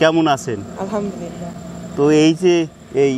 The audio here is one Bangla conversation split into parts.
কেমন আছেন? আলহামদুলিল্লাহ। তো এই যে এই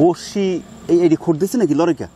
বর্ষি এই এটি খুঁড়তেছে নাকি লরিকা?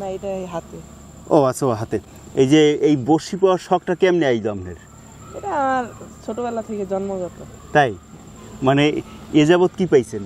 না এটা হাতে। ও আচ্ছা ও হাতে। এই যে এই বর্ষি পাওয়ার শখটা কেমনে আইলো আপনার? এটা আমার ছোটবেলা থেকে জন্মগত। তাই? মানে এ যাবৎ কি পাইছেন?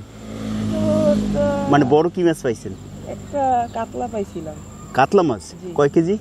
মানে বড় কি মাছ পাইছেন? একটা কাতলা পাইছিলাম। কাতলা মাছ? কয় কেজি?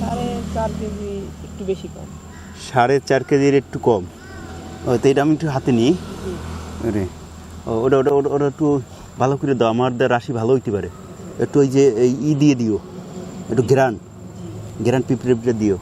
সাড়ে চার কেজি একটু বেশি কম। সাড়ে চার কেজির একটু কম। তো এটা আমি একটু হাতে নিই ও, ওটা ওটা ওটা ওটা একটু ভালো করে দাও আমার রাশি ভালো হইতে পারে একটু ওই যে ই দিয়ে দিও একটু গ্রান গ্রান পিঁপড়ে পিঁপড়ে দিও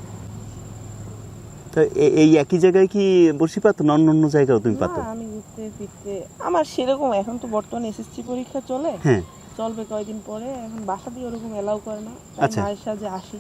তো এই একই জায়গায় কি বসি পাতো না অন্য অন্য জায়গাও তুমি পাতো আমি ঘুরতে ফিরতে আমার সেরকম এখন তো বর্তমানে এসএসসি পরীক্ষা চলে। হ্যাঁ। চলবে কয়দিন পরে এখন বাসা দিয়ে ওরকম এলাও করে না। আচ্ছা। মায়ের সাথে আসি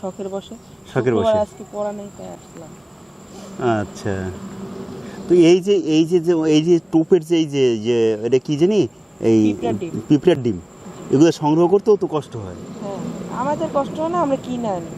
শখের বসে। শখের বশে। আজকে পড়া নেই তাই আসলাম। আচ্ছা। তো এই যে এই যে যে এই যে টোপের যে এই যে যে এটা কি জানি? এই পিঁপড়ার ডিম। এগুলো সংগ্রহ করতেও তো কষ্ট হয়। হ্যাঁ আমাদের কষ্ট হয় না আমরা কিনে আনি।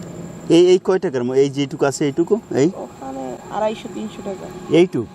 এই এই কয় টাকার এই যেটুকু আছে এইটুকু এই? ওখানে আড়াইশো তিনশো টাকা। এইটুক?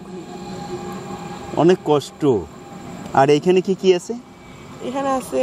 অনেক কষ্ট। আর এইখানে কি কি আছে? এখানে আছে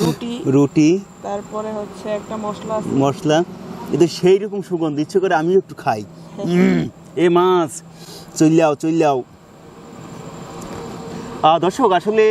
রুটি রুটি তারপরে হচ্ছে একটা মশলা আছে। মশলা। এটা সেই রকম সুগন্ধ ইচ্ছে করে আমিও একটু খাই। এ মাছ। চল্লাও চল্লাও দর্শক, আসলে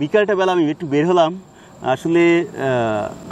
বিকালটা বেলা আমি একটু বের হলাম। আসলে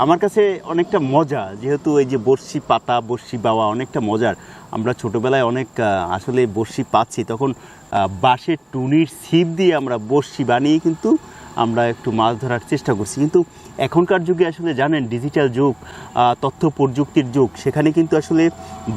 আমার কাছে অনেকটা মজা, যেহেতু এই যে বর্ষি পাতা বর্ষি বাওয়া অনেকটা মজার। আমরা ছোটোবেলায় অনেক আসলে বর্ষি পাচ্ছি, তখন বাঁশের টুনির ছিপ দিয়ে আমরা বর্ষি বানিয়ে কিন্তু আমরা একটু মাছ ধরার চেষ্টা করছি। কিন্তু এখনকার যুগে আসলে জানেন ডিজিটাল যুগ তথ্য প্রযুক্তির যুগ সেখানে কিন্তু আসলে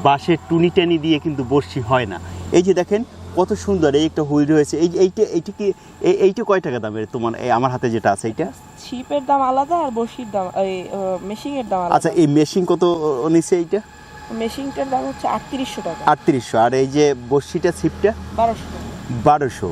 বাঁশের টুনি টানি দিয়ে কিন্তু বর্ষি হয় না। এই যে দেখেন কত সুন্দর এই একটা হুইল রয়েছে। এই এইটা এইটা কি এই- এইটা কয় টাকা দামের তোমার এই আমার হাতে যেটা আছে এইটা? ছিপের দাম আলাদা আর বড়শির দাম এই মেশিংয়ের দাম আলাদা। আচ্ছা এই মেশিন কত নিচ্ছে এইটা? মেশিংটার দাম হচ্ছে আটত্রিশশো টাকা। আটত্রিশশো। আর এই যে বর্ষিটা ছিপটা? বারোশো। বারোশো।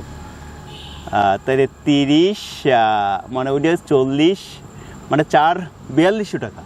তাহলে তিরিশ মানে ওইটা চল্লিশ মানে চার বিয়াল্লিশশো টাকা।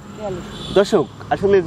দর্শক আসলে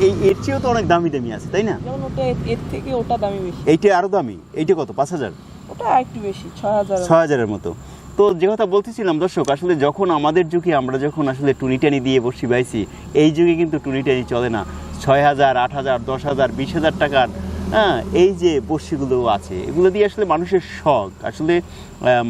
এই এর চেয়েও তো অনেক দামি দামি আছে তাই না? এর- এর থেকে ওটা দামি বেশি। এইটা আরও দামি। এইটা কত? পাঁচ হাজার? ওটা একটু বেশি ছয় হাজার ছয় হাজারের মতো। তো যে কথা বলতেছিলাম দর্শক আসলে যখন আমাদের যুগে আমরা যখন আসলে টুনিটানি দিয়ে বসি বাইছি এই যুগে কিন্তু টুনিটানি চলে না। ছয় হাজার আট হাজার দশ হাজার বিশ হাজার টাকার হ্যাঁ এই যে বর্ষিগুলো আছে এগুলো দিয়ে আসলে মানুষের শখ। আসলে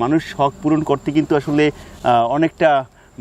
মানুষ শখ পূরণ করতে কিন্তু আসলে অনেকটা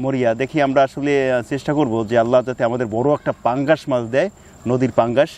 মরিয়া। দেখি আমরা আসলে চেষ্টা করব যে আল্লাহ যাতে আমাদের বড় একটা পাঙ্গাস মাছ দেয় নদীর পাঙ্গাস।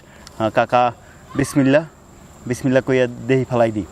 কাকা বিসমিল্লা বিসমিল্লা কইয়া দেহি ফালাই দিই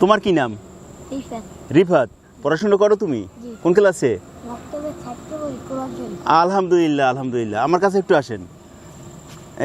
তোমার কি নাম? রিফাত। পড়াশোনা করো তুমি? কোন ক্লাসে? আলহামদুলিল্লাহ আলহামদুলিল্লাহ। আমার কাছে একটু আসেন।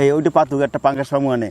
এই ওইটা পাতুক একটা পাঙ্কা সামুয়ানে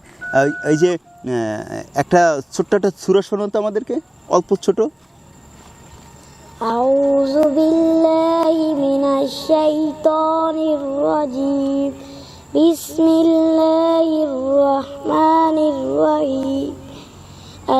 এই যে আহ, একটা ছোট্ট একটা সুরা শোনো তো আমাদেরকে অল্প ছোট أعوذ بالله من الشيطان الرجيم بسم الله الرحمن الرحيم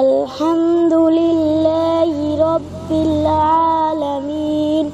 الحمد لله رب العالمين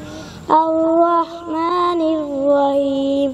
الرحمن الرحيم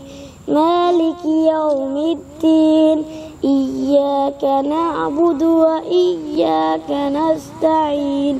مالك يوم الدين إياك نعبد وإياك نستعين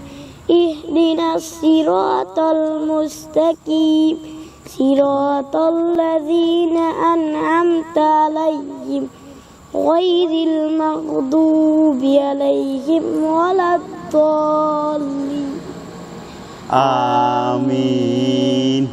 اهدنا الصراط المستقيم صراط الذين أنعمت عليهم غير المغضوب عليهم ولا الضالين আমিন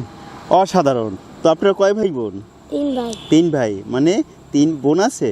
অসাধারণ তো আপনারা কয় ভাই বোন তিন ভাই। তিন ভাই মানে তিন বোন আছে?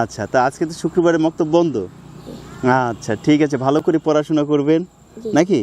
আচ্ছা তা আজকে তো শুক্রবারে মক্তব বন্ধ? আচ্ছা ঠিক আছে ভালো করে পড়াশোনা করবেন নাকি?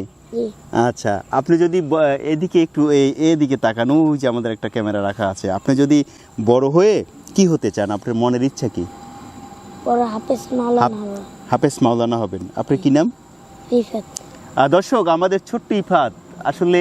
আচ্ছা আপনি যদি এদিকে একটু এই এদিকে তাকান ওই যে আমাদের একটা ক্যামেরা রাখা আছে আপনি যদি বড় হয়ে কি হতে চান আপনার মনের ইচ্ছা কি? হাফেজ মাওলানা হাফেজ মাওলানা হবেন আপনি কি নাম? দর্শক আমাদের ছোট্ট ইফাত আসলে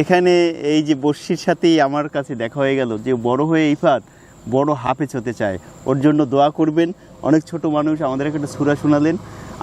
এখানে এই যে বর্ষির সাথেই আমার কাছে দেখা হয়ে গেল যে বড় হয়ে ইফাত বড় হাফেজ হতে চায়। ওর জন্য দোয়া করবেন। অনেক ছোট মানুষ আমাদের একটা সুরা শোনালেন।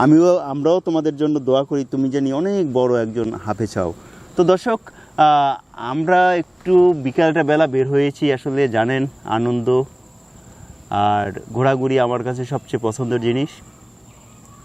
আমিও, আমরাও তোমাদের জন্য দোয়া করি। তুমি জানি অনেক বড় একজন হাফেজ হও। তো দর্শক আমরা একটু বিকালটা বেলা বের হয়েছি। আসলে জানেন, আনন্দ আর ঘোরাঘুরি আমার কাছে সবচেয়ে পছন্দের জিনিস।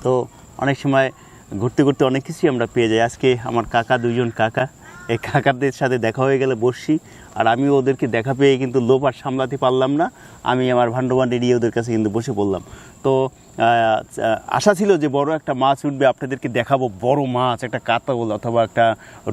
তো অনেক সময় ঘুরতে ঘুরতে অনেক কিছুই আমরা পেয়ে যাই। আজকে আমার কাকা দুজন কাকা। এই কাকাদের সাথে দেখা হয়ে গেলে বসছি। আর আমি ওদেরকে দেখা পেয়ে কিন্তু লোভ আর সামলাতে পারলাম না। আমি আমার ভান্ডবান্ডি নিয়ে ওদের কাছে কিন্তু বসে পড়লাম। তো আশা ছিল যে বড় একটা মাছ উঠবে, আপনাদেরকে দেখাবো বড় মাছ, একটা কাতল অথবা একটা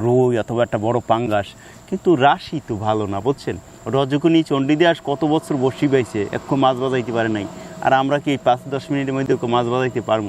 রুই অথবা একটা বড় পাঙ্গাস। কিন্তু রাশি তো ভালো না, বুঝছেন? রজকুনি, চণ্ডীদাস কত বছর বসি পাইছে এক মাছ বাজাইতে পারে নাই। আর আমরা কি পাঁচ দশ মিনিটের মধ্যে ওকে মাছ বাজাইতে পারব?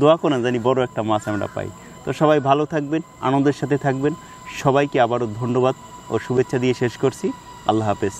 দোয়া করেন, জানি বড় একটা মাছ আমরা পাই। তো সবাই ভালো থাকবেন, আনন্দের সাথে থাকবেন। সবাইকে আবারও ধন্যবাদ ও শুভেচ্ছা দিয়ে শেষ করছি। আল্লাহ হাফেজ।